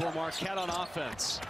for Marquette on offense.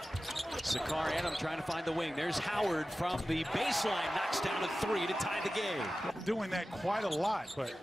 Sacar Anim trying to find the wing. There's Howard from the baseline, knocks down a three to tie the game. Doing that quite a lot, but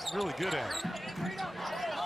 he's really good at it.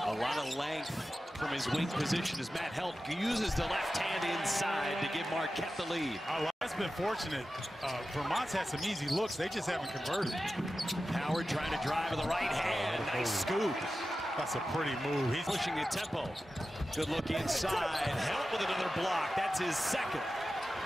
A lot of length from his wing position as Matt Heldt uses the left hand inside to give Marquette the lead. Our has been fortunate. Uh, Vermont's had some easy looks. They just haven't converted. Howard trying to drive with the right hand. Nice scoop. That's a pretty move. He's pushing the tempo. Good look inside. Heldt with another block. That's his second.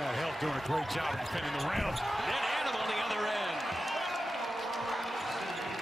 That Heldt doing a great job defending the rim. And Anim on the other end.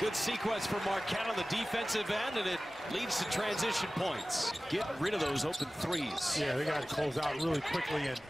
Good sequence for Marquette on the defensive end, and it leads to transition points. Get rid of those open threes. Yeah, they got to close out really quickly, and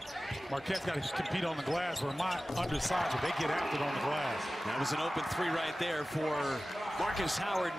Marquette's got to compete on the glass. Vermont undersized, but they get after it on the glass. That was an open three right there for Markus Howard.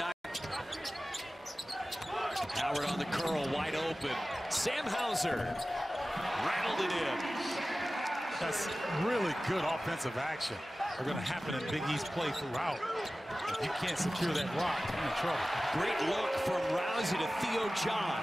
Howard on the curl, wide open. Sam Hauser rattled it in. That's really good offensive action. They're going to happen in Big East play throughout. If you can't secure that rock, you're in trouble. Great look from Rowsey to Theo John.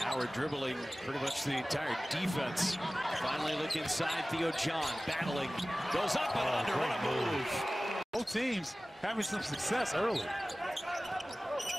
Howard dribbling pretty much the entire defense. Finally look inside, Theo John battling. Goes up and oh, under, what a move. Both teams having some success early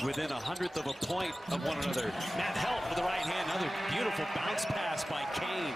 within a hundredth of a point of one another. Matt Heldt with the right hand. Another beautiful bounce pass by Cain.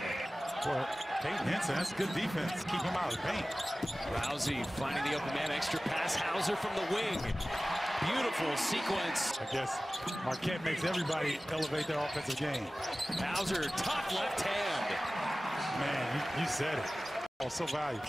Well, Cain Henson, that's good defense. Keep him out of the paint. Rowsey finding the open man. Extra pass. Hauser from the wing. Beautiful sequence. I guess Marquette makes everybody elevate their offensive game. Hauser, tough left hand. Man, you, you said it. Oh, so valuable.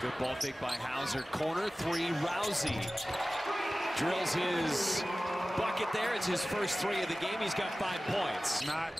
Good ball fake by Hauser. Corner three, Rowsey drills his bucket there. It's his first three of the game. He's got five points. Not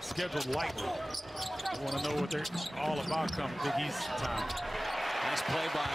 scheduled lightly. I want to know what they're all about come Big East time. Nice play by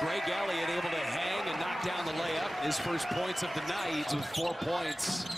Greg Elliott, able to hang and knock down the layup. His first points of the night with four points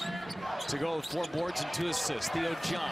to go with four boards and two assists. Theo John,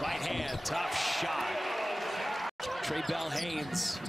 right hand, tough shot. Trae Bell-Haynes.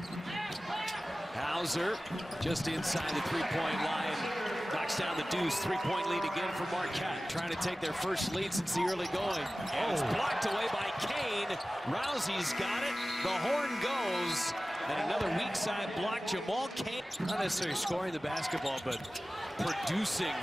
Hauser just inside the three-point line knocks down the deuce. Three-point lead again for Marquette. Trying to take their first lead since the early going. And it's oh. blocked away by Cain. Rowsey's got it. The horn goes. And another weak side block. Jamal Cain, not necessarily scoring the basketball, but producing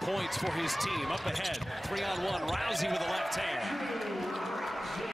points for his team. Up ahead, three on one. Rowsey with the left hand.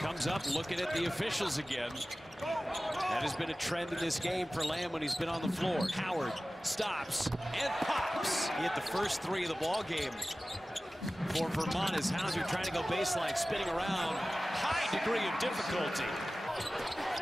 Comes up looking at the officials again. That has been a trend in this game for Lamb when he's been on the floor. Howard stops and pops. He hit the first three of the ball game for Vermont as Hauser trying to go baseline, spinning around. High degree of difficulty.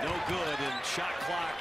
No good, and shot clock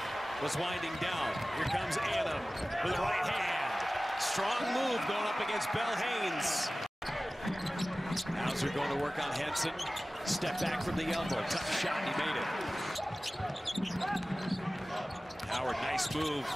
was winding down. Here comes Anim with the right hand. Strong move going up against Bell-Haynes. Hauser going to work on Henson. Step back from the elbow. Tough shot, he made it. Howard, nice move.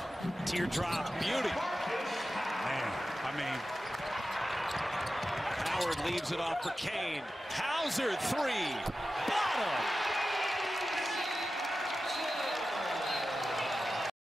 Teardrop, beauty. Man, I mean. Howard leaves it off for Cain. Hauser, three. Bottom.